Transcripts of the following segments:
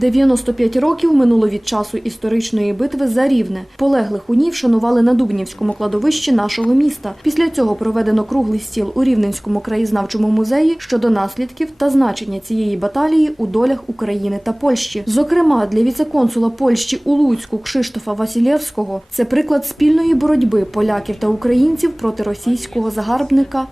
95 років минуло від часу історичної битви за Рівне. Полеглих у ній вшанували на Дубнівському кладовищі нашого міста. Після цього проведено круглий стіл у Рівненському краєзнавчому музеї щодо наслідків та значення цієї баталії у долях України та Польщі. Зокрема, для віцеконсула Польщі у Луцьку Кшиштофа Василєвського це приклад спільної боротьби поляків та українців проти російського загарбника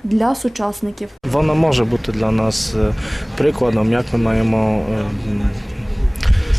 для сучасників. Вона може бути для нас е, прикладом, як ми маємо, е,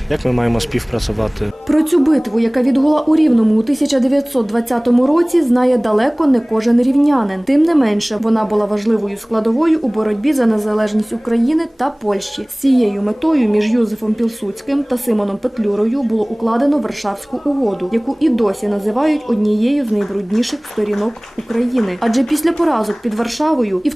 як ми маємо співпрацювати. Про цю битву, яка відгула у Рівному у 1920 році, знає далеко не кожен рівнянин. Тим не менше, вона була важливою складовою у боротьбі за незалежність України та Польщі. З цією метою між Юзефом Пілсудським та Симоном Петлюрою було укладено Варшавську угоду, яку і досі називають однією з найбрудніших сторінок України. Адже після поразок під Варшавою, і в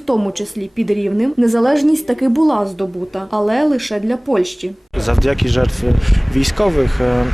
тому числі під Рівнем, незалежність таки була здобута, але лише для Польщі. Завдяки жертві військових е,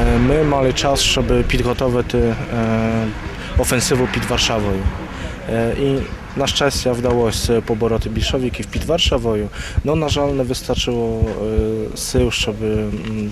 е, ми мали час, щоб підготувати е, офенсиву під Варшавою. Е, На щастя вдалося побороти більшовиків під Варшавою, але, на жаль, не вистачило е, сил, щоб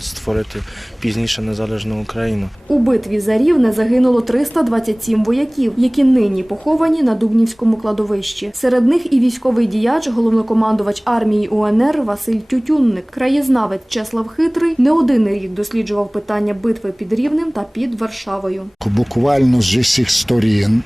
створити пізніше незалежну Україну. У битві за Рівне загинуло 327 вояків, які нині поховані на Дубнівському кладовищі. Серед них і військовий діяч, головнокомандувач армії УНР Василь Тютюнник. Краєзнавець Чеслав Хитрий не один рік досліджував питання битви під Рівнем та під Варшавою. Буквально з усіх сторін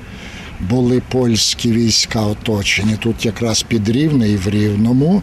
були польські війська оточені. Тут якраз під Рівне і в Рівному,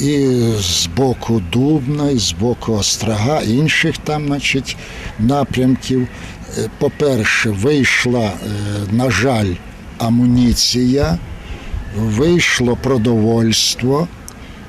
і з боку Дубна, і з боку Острога, інших там, значить, напрямків. Е, По-перше, вийшла, е, на жаль, амуніція, вийшло продовольство.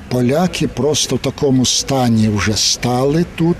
Поляки просто в такому стані вже стали тут,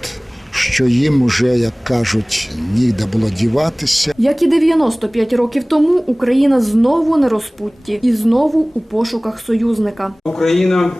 що їм уже, як кажуть, ніде було діватися. Як і 95 років тому, Україна знову на розпутті і знову у пошуках союзника. Україна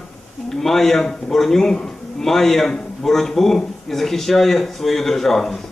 має борню, має боротьбу і захищає свою державність.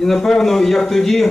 І напевно, як тоді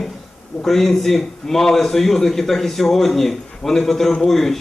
українці мали союзників, так і сьогодні вони потребують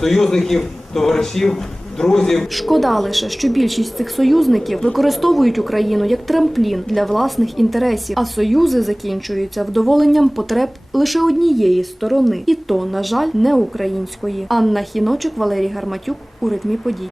союзників, товаришів, друзів. Шкода лише, що більшість цих союзників використовують Україну як трамплін для власних інтересів, а союзи закінчуються вдоволенням потреб лише однієї сторони, і то, на жаль, не української. Анна Хіночок, Валерій Гарматюк у ритмі подій.